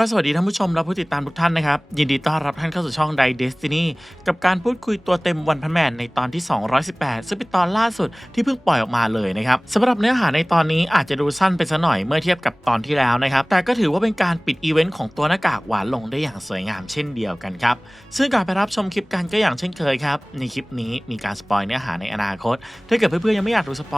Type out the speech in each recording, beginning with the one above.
ก็สวัสดีท่านผู้ชมและผู้ติดตามทุกท่านนะครับ ยินดีต้อนรับท่านเข้าสู่ช่องไดเดสตินีกับการพูดคุยตัวเต็มวันพันแมนในตอนที่ 218 ซึ่งเป็นตอนล่าสุดที่เพิ่งปล่อยออกมาเลยนะครับสำหรับเนื้อหาในตอนนี้อาจจะดูสั้นไปซะหน่อยเมื่อเทียบกับตอนที่แล้วนะครับ แต่ก็ถือว่าเป็นการปิดอีเวนต์ของตัวหน้ากากหวานลงได้อย่างสวยงามเช่นเดียวกันครับซึ่งการไปรับชมคลิปกันก็อย่างเช่นเคยครับในคลิปนี้มีการสปอยเนื้อหาในอนาคต ถ้าเกิดเพื่อนๆยังไม่อยากดูสป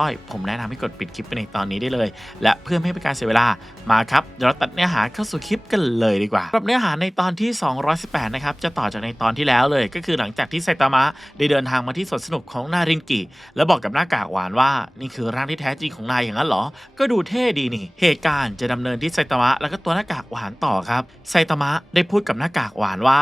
อยผมแนะนำให้กดปิดคลิปไปในตอนนี้ได้เลย และเพื่อไม่ให้เป็นการเสียเวลามาครับเดี๋ยวเราตัดเนื้อหาเข้าสู่คลิปกันเลยดีกว่าสำหรับเนื้อหาในตอนที่ 218 นะครับ จะต่อจากในตอนที่แล้วเลย ก็คือหลังจากที่ไซตามะได้เดินทางมาที่สวนสนุกของนารินกิ แล้วบอกกับหน้ากากหวานว่า นี่คือร่างที่แท้จริงของนายอย่างนั้นเหรอ ก็ดูเท่ดีนี่ เหตุการณ์จะดำเนินที่ไซตามะแล้วก็ตัวหน้ากากหวานต่อครับ ไซตามะได้พูดกับหน้ากากหวานว่า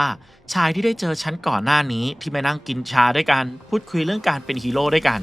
ชายที่ได้เจอฉันก่อนหน้านี้ที่มานั่งกินชาด้วยกัน พูดคุยเรื่องการเป็นฮีโร่ด้วยกัน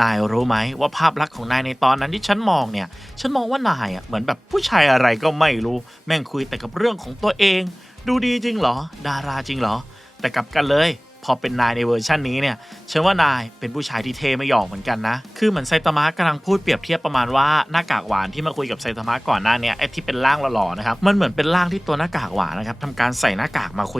นายรู้ไหมว่าภาพลักษณ์ของนายในตอนนั้นที่ฉันมองเนี่ย ฉันมองว่านายอะเหมือนแบบผู้ชายอะไรก็ไม่รู้ แม่งคุยแต่กับเรื่องของตัวเอง ดูดีจริงเหรอ ดาราจริงเหรอ แต่กลับกันเลย พอเป็นนายในเวอร์ชันนี้เนี่ยฉันว่านายเป็นผู้ชายที่เทไม่หยอกเหมือนกันนะ คือเหมือนไซตามะกำลังพูดเปรียบเทียบประมาณว่าหน้ากากหวานที่มาคุยกับไซตามะก่อนหน้าเนี่ยไอ้ที่เป็นร่างหล่อๆนะครับมันเหมือนเป็นร่างที่ตัวหน้ากากหวานนะครับทำการใส่หน้ากากมาคุ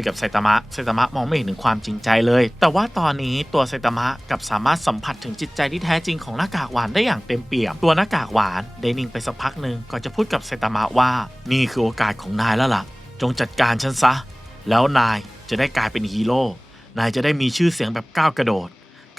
ยกับไซตามะไซตามะมองไม่เห็นถึงความจริงใจเลย แต่ว่าตอนนี้ตัวไซตามะกับสามารถสัมผัสถึงจิตใจที่แท้จริงของหน้ากากหวานได้อย่างเต็มเปี่ยม ตัวหน้ากากหวานได้นิ่งไปสักพักหนึ่งก่อนจะพูดกับไซตามะว่า นี่คือโอกาสของนายแล้วล่ะ จงจัดการฉันซะ แล้วนายจะได้กลายเป็นฮีโร่ นายจะได้มีชื่อเสียงแบบก้าวกระโดด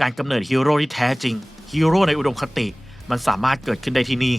การกำเนิดฮีโร่ที่แท้จริงฮีโร่ในอุดมคติมันสามารถเกิดขึ้นได้ที่นี่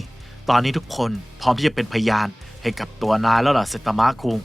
ตอนนี้ทุกคนพร้อมที่จะเป็นพยานให้กับตัวนายแล้วล่ะเซตามะคุง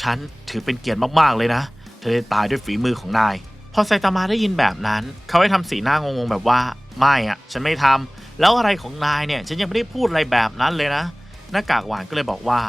ฉันถือเป็นเกียรติมาก ๆ เลยนะ เธอได้ตายด้วยฝีมือของนาย พอไซตามะได้ยินแบบนั้น เขาให้ทำสีหน้างงๆแบบว่า ไม่อะฉันไม่ทำแล้วอะไรของนายเนี่ย ฉันยังไม่ได้พูดอะไรแบบนั้นเลยนะ หน้ากากหวานก็เลยบอกว่า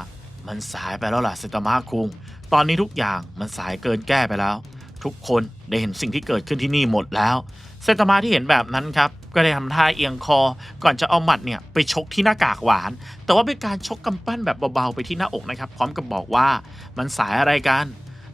มันสายไปแล้วล่ะเซตามะคุง ตอนนี้ทุกอย่างมันสายเกินแก้ไปแล้ว ทุกคน ได้เห็นสิ่งที่เกิดขึ้นที่นี่หมดแล้ว เซตามะที่เห็นแบบนั้นครับก็ได้ทำท่าเอียงคอ ก่อนจะเอาหมัดเนี่ยไปชกที่หน้ากากหวาน แต่ว่าเป็นการชกกำปั้นแบบเบาๆไปที่หน้าอกนะครับ พร้อมกับบอกว่ามันสายอะไรกัน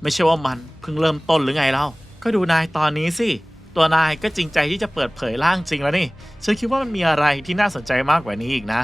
ไม่ใช่ว่ามันเพิ่งเริ่มต้นหรือไงเล่าก็ดูนายตอนนี้สิตัวนายก็จริงใจที่จะเปิดเผยร่างจริงแล้วนี่ฉันคิดว่ามันมีอะไรที่น่าสนใจมากกว่านี้อีกนะ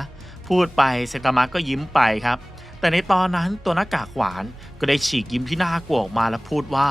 พูดไปเซนตามะก็ยิ้มไปครับ แต่ในตอนนั้นตัวหน้ากากหวานก็ได้ฉีกยิ้มที่น่ากลัวออกมาแล้วพูดว่า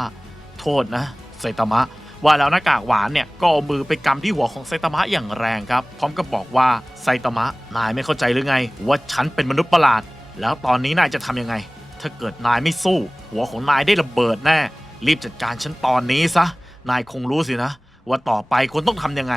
โทษนะ ไซตามะ ว่าแล้วหน้ากากหวานเนี่ยก็เอามือไปกำที่หัวของไซตามะอย่างแรงครับ พร้อมกับบอกว่าไซตามะนายไม่เข้าใจหรือไง ว่าฉันเป็นมนุษย์ประหลาด แล้วตอนนี้นายจะทำยังไง ถ้าเกิดนายไม่สู้ หัวของนายได้ระเบิดแน่ รีบจัดการฉันตอนนี้ซะนายคงรู้สินะ ว่าต่อไปคนต้องทำยังไง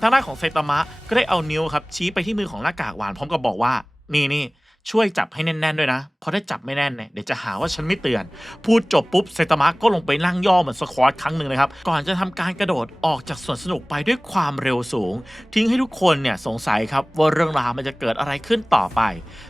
ทางด้านของไซตามะก็ได้เอานิ้วครับชี้ไปที่มือของหน้ากากหวานพร้อมกับบอกว่านี่นี่ช่วยจับให้แน่นๆด้วยนะ ราะถ้าจับไม่แน่นเนี่ยเดี๋ยวจะหาว่าฉันไม่เตือน พูดจบปุ๊บไซตามะก็ลงไปนั่งย่อเหมือนสควอตครั้งหนึ่งนะครับ ก่อนจะทำการกระโดดออกจากสวนสนุกไปด้วยความเร็วสูง ทิ้งให้ทุกคนเนี่ยสงสัยครับว่าเรื่องราวมันจะเกิดอะไรขึ้นต่อไป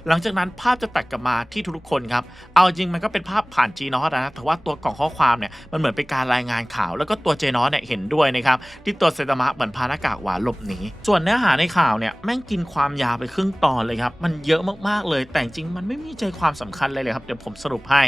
หลังจากนั้นภาพจะตัดกลับมาที่ทุกๆคนครับ เอาจริงมันก็เป็นภาพผ่านจีนอสนะแต่ว่าตัวกล่องข้อความเนี่ยมันเหมือนเป็นการรายงานข่าว แล้วก็ตัวเจนอสเนี่ยเห็นด้วยนะครับที่ตัวไซตามะเหมือนพาหน้ากากหวานหลบหนีส่วนเนื้อหาในข่าวเนี่ยแม่งกินความยาวไปครึ่งตอนเลยครับมันเยอะมากๆเลยแต่จริงมันไม่มีใจความสำคัญเลยเลยครับเดี๋ยวผมสรุปให้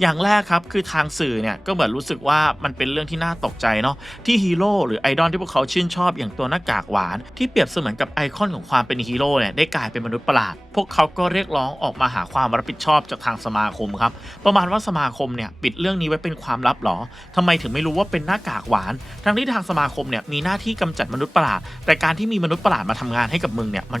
อย่างแรกครับคือทางสื่อเนี่ยก็เหมือนรู้สึกว่ามันเป็นเรื่องที่น่าตกใจเนาะที่ฮีโร่หรือไอดอลที่พวกเขาชื่นชอบอย่างตัวหน้ากากหวาน ที่เปรียบเสมือนกับไอคอนของความเป็นฮีโร่เนี่ยได้กลายเป็นมนุษย์ประหลาด พวกเขาก็เรียกร้องออกมาหาความรับผิดชอบจากทางสมาคมครับประมาณว่าสมาคมเนี่ยปิดเรื่องนี้ไว้เป็นความลับหรอทำไมถึงไม่รู้ว่าเป็นหน้ากากหวาน ทั้งที่ทางสมาคมเนี่ยมีหน้าที่กำจัดมนุษย์ประหลาด แต่การที่มีมนุษย์ประหลาดมาทำงานให้กับมึงเนี่ยมัน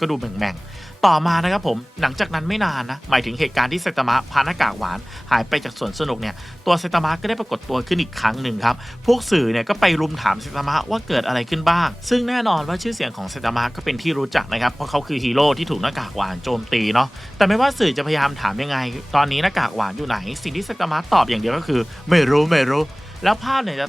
ก็ดูแบ่งๆต่อมานะครับผมหลังจากนั้นไม่นานนะหมายถึงเหตุการณ์ที่ไซตามะพาหน้ากากหวานหายไปจากสวนสนุกเนี่ยตัวไซตามะก็ได้ปรากฏตัวขึ้นอีกครั้งหนึ่งครับพวกสื่อเนี่ยก็ไปรุมถามไซตามะว่าเกิดอะไรขึ้นบ้าง ซึ่งแน่นอนว่าชื่อเสียงของไซตามะก็เป็นที่รู้จักนะครับเพราะเขาคือฮีโร่ที่ถูกหน้ากากหวานโจมตีเนาะแต่ไม่ว่าสื่อจะพยายามถามยังไง ตอนนี้หน้ากากหวานอยู่ไหน สิ่งที่ไซตามะตอบอย่างเดียวก็คือ ไม่รู้ไม่รู้ แล้วภาพเนี่ยจะ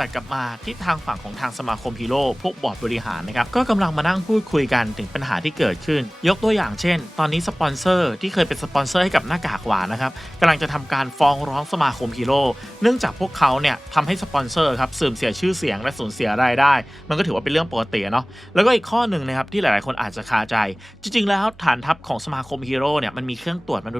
ตัดกลับมาที่ทางฝั่งของทางสมาคมฮีโร่พวกบอร์ดบริหารนะครับก็กำลังมานั่งพูดคุยกันถึงปัญหาที่เกิดขึ้น ยกตัวอย่างเช่น ตอนนี้สปอนเซอร์ที่เคยเป็นสปอนเซอร์ให้กับหน้ากากหวานนะครับกำลังจะทำการฟ้องร้องสมาคมฮีโร่เนื่องจากพวกเขาเนี่ยทำให้สปอนเซอร์ครับเสื่อมเสียชื่อเสียงและสูญเสียรายได้ มันก็ถือว่าเป็นเรื่องปกติเนาะแล้วก็อีกข้อหนึ่งนะครับที่หลาย ๆ คนอาจจะคาใจ จริง ๆ แล้วฐานทัพของสมาคมฮีโร่เนี่ยมันมีเครื่องตรวจมนุ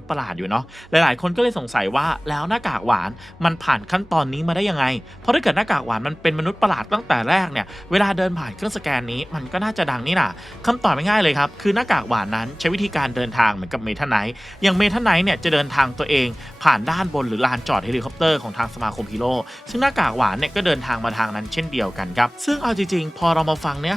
ษย์ประหลาดอยู่เนาะหลาย ๆ คนก็เลยสงสัยว่าแล้วหน้ากากหวานมันผ่านขั้นตอนนี้มาได้ยังไงเพราะถ้าเกิดหน้ากากหวานมันเป็นมนุษย์ประหลาดตั้งแต่แรกเนี่ยเวลาเดินผ่านเครื่องสแกนนี้มันก็น่าจะดังนี่นะคำตอบง่ายๆเลยครับคือหน้ากากหวานนั้นใช้วิธีการเดินทางเหมือนกับเมทัลไนท์อย่างเมทัลไนท์เนี่ยจะเดินทางตัวเองผ่านด้านบนหรือลานจอดเฮลิคอปเตอร์ของทางสมาคมฮีโร่ซึ่งหน้ากากหวานเนี่ยก็เดินทางมาทางนั้นเช่นเดียวกันครับซึ่งเอาจริงๆ พอเรามาฟังเนื้อ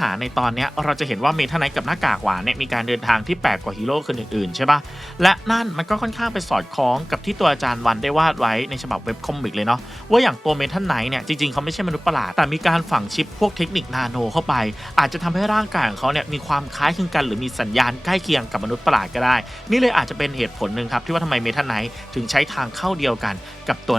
หาในตอนเนี้ยเราจะเห็นว่าเมทัลไนท์กับหน้ากากหวานเนี่ยมีการเดินทางที่แปลกกว่าฮีโร่คนอื่นๆใช่ปะและนั่นมันก็ค่อนข้างไปสอดคล้องกับที่ตัวอาจารย์วันได้วาดไว้ในฉบับเว็บคอมิกเลยเนาะว่าอย่างตัวเมทัลไนท์เนี่ยจริงๆเขาไม่ใช่มนุษย์ประหลาดแต่มีการฝังชิปพวกเทคนิคนาโนเข้าไป อาจจะทำให้ร่างกายของเขาเนี่ยมีความคล้ายคลึงกัน หรือมีสัญญาณใกล้เคียงกับมนุษย์ประหลาดก็ได้ นี่เลยอาจจะเป็นเหตุผลหนึ่งครับที่ว่าทำไมเมทัลไนท์ถึงใช้ทางเข้าเดียวกันกับตัว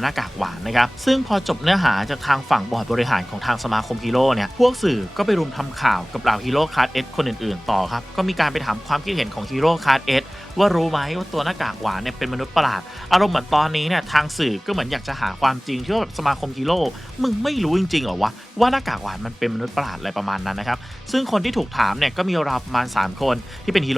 หน้ากากหวานนะครับซึ่งพอจบเนื้อหาจากทางฝั่งบอร์ดบริหารของทางสมาคมฮีโร่เนี่ยพวกสื่อก็ไปรุมทำข่าวกับเหล่าฮีโร่คาร์ดเอสคนอื่นๆ ต่อครับก็มีการไปถามความคิดเห็นของฮีโร่คาร์ดเอสว่ารู้ไหมว่าตัวหน้ากากหวานเนี่ยเป็นมนุษย์ประหลาด อารมณ์เหมือนตอนนี้เนี่ยทางสื่อก็เหมือนอยากจะหาความจริงที่ว่าแบบสมาคมฮีโร่มึงไม่รู้จริงๆเหรอวะว่าหน้ากากหวานมันเป็นมนุษย์ประหลาดอะไรประมาณนั้นนะครับ ซึ่งคนที่ถูกถามเนี่ยก็มีราวประมาณ 3 คนที่เป็นฮีโ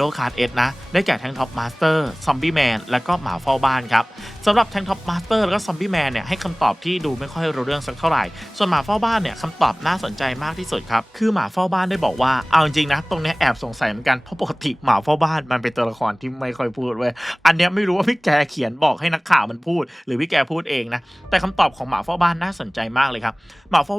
ร่คาร์ดเอสนะ ได้แก่แทงท็อปมาสเตอร์ซอมบี้แมนแล้วก็หมาเฝ้าบ้านครับสำหรับแทงท็อปมาสเตอร์แล้วก็ซอมบี้แมนเนี่ยให้คำตอบที่ดูไม่ค่อยรู้เรื่องสักเท่าไหร่ ส่วนหมาเฝ้าบ้านเนี่ยคำตอบน่าสนใจมากที่สุดครับคือหมาเฝ้าบ้านได้บอกว่าเอาจริงๆนะตรงนี้แอบสงสัยเหมือนกันเพราะปกติหมาเฝ้าบ้านมันเป็นตัวละครที่ไม่ค่อยพูดเว้ยอันเนี้ยไม่รู้ว่าพี่แกเขียนบอกให้นักข่าวมันพูด หรือพี่แกพูดเองนะแต่คำตอบของหมาเฝ้าบ้านน่าสนใจมากเลยครับหมาเฝ้า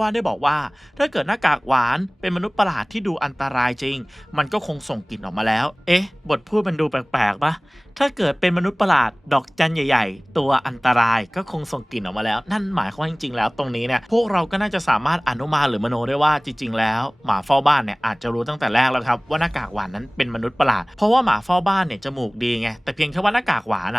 บ้านได้บอกว่า ถ้าเกิดหน้ากากหวานเป็นมนุษย์ประหลาดที่ดูอันตรายจริง มันก็คงส่งกลิ่นออกมาแล้ว เอ๊ะ บทพูดมันดูแปลกๆปะถ้าเกิดเป็นมนุษย์ประหลาดดอกจันใหญ่ ๆ ตัวอันตรายก็คงส่งกลิ่นออกมาแล้ว นั่นหมายความว่าจริงๆ แล้วตรงนี้เนี่ยพวกเราก็น่าจะสามารถอนุมานหรือมโนได้ว่าจริง ๆ แล้ว หมาเฝ้าบ้านเนี่ยอาจจะรู้ตั้งแต่แรกแล้วครับว่าหน้ากากหวานนั้นเป็นมนุษย์ประหลาด เพราะว่าหมาเฝ้าบ้านเนี่ยจมูกดีไงแต่เพียงแค่ว่าหน้ากากหวานอ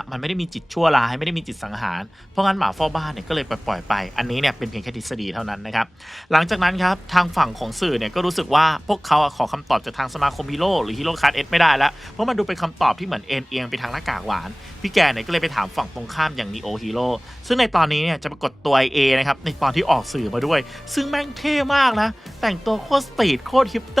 ะมันไม่ได้มีจิตชั่วร้ายไม่ได้มีจิตสังหารเพราะงั้นหมาเฝ้าบ้านเนี่ยก็เลยปล่อยไป อันนี้เนี่ยเป็นพียงแค่ทฤษฎีเท่านั้นนะครับ หลังจากนั้นครับทางฝั่งของสื่อเนี่ยก็รู้สึกว่าพวกเขาขอคำตอบจากทางสมาคมฮีโร่หรือฮีโร่คาร์ดเอสไม่ได้แล้ว เพราะมันดูเป็นคำตอบที่เหมือนเอ็นเอียงไปทางหน้ากากหวาน พี่แกเนี่ยก็เลยไปถามฝั่งตรงข้ามอย่างนีโอฮีโร่ซึ่งในตอนนี้เนี่ยจะปรากฏตัว A นะครับในตอนที่ออกสื่อมาด้วย ซึ่งแม่งเท่มากนะ แต่งตัวโคตรสตรีทโคตรฮิปเต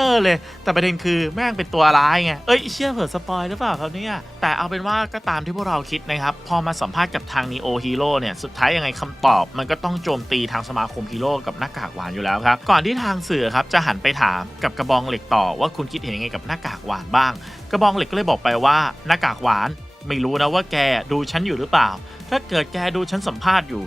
อร์เลย แต่ประเด็นคือแม่งเป็นตัวร้ายไงเอ้ยเชื่อเผื่อสปอยหรือเปล่าครับเนี่ยแต่เอาเป็นว่าก็ตามที่พวกเราคิดนะครับพอมาสัมภาษณ์กับทางนีโอฮีโร่เนี่ยสุดท้ายยังไงคำตอบมันก็ต้องโจมตีทางางสมาคมฮีโร่กับหน้ากากหวานอยู่แล้วครับ ก่อนที่ทางสื่อครับจะหันไปถามกับกระบองเหล็กต่อว่าคุณคิดเห็นยังไงกับหน้ากากหวานบ้าง กระบองเหล็กก็เลยบอกไปว่าหน้ากากหวาน ไม่รู้นะว่าแกดูฉันอยู่หรือเปล่า ถ้าเกิดแกดูฉันสัมภาษณ์อยู่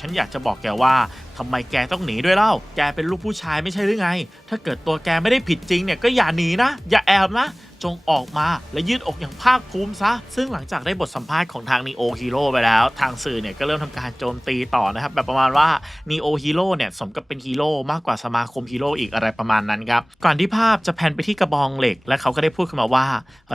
ฉันอยากจะบอกแกว่าทำไมแกต้องหนีด้วยเล่า แกเป็นลูกผู้ชายไม่ใช่หรือไง ถ้าเกิดตัวแกไม่ได้ผิดจริงเนี่ยก็อย่าหนีนะ อย่าแอบนะ จงออกมา และยืดอกอย่างภาคภูมิซะ ซึ่งหลังจากได้บทสัมภาษณ์ของทางนีโอฮีโร่ไปแล้ว ทางสื่อเนี่ยก็เริ่มทำการโจมตีต่อนะครับ แบบประมาณว่านีโอฮีโร่เนี่ยสมกับเป็นฮีโร่มากกว่าสมาคมฮีโร่อีกอะไรประมาณนั้นครับก่อนที่ภาพจะแพนไปที่กระบองเหล็ก และเขาก็ได้พูดขึ้นมาว่า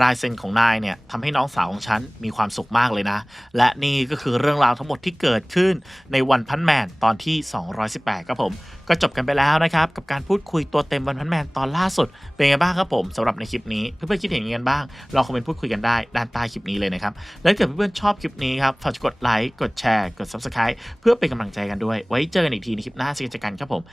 รายเซ็นของนายเนี่ยทำให้น้องสาวของฉันมีความสุขมากเลยนะ และนี่ก็คือเรื่องราวทั้งหมดที่เกิดขึ้นในวันพันแมนตอนที่ 218ครับผม ก็จบกันไปแล้วนะครับ กับการพูดคุยตัวเต็มวันพันแมนตอนล่าสุด เป็นไงบ้างครับผมสำหรับในคลิปนี้ เพื่อนๆคิดเห็นยังไงบ้างลองคอมเมนต์พูดคุยกันได้ด้านใต้คลิปนี้เลยนะครับ และถ้าเกิดเพื่อนๆชอบคลิปนี้ครับฝากกดไลค์กดแชร์กด subscribe เพื่อเป็นกำลังใจกันด้วย ไว้เจอกันอีกทีในคลิปหน้าสิกันกันครับผม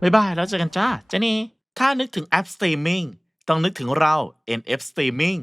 บ๊ายบายแล้วเจอกันจ้าเจนี่ถ้านึกถึงแอปสตรีมมิ่งต้องนึกถึงเรา NF Streaming